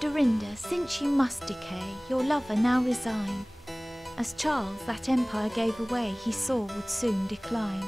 Dorinda, since you must decay, your lover now resign. As Charles that empire gave away, he saw would soon decline.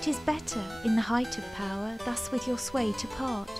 'Tis better, in the height of power, thus with your sway to part,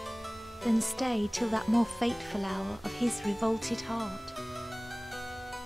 than stay till that more fateful hour of his revolted heart.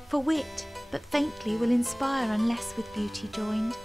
For wit but faintly will inspire unless with beauty joined,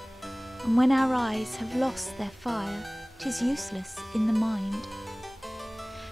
and when our eyes have lost their fire, 'tis useless in the mind.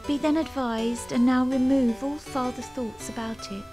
Be then advised, and now remove all farther thoughts about it,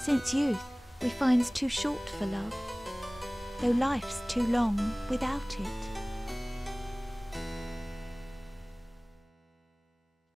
since youth we finds too short for love, though life's too long without it.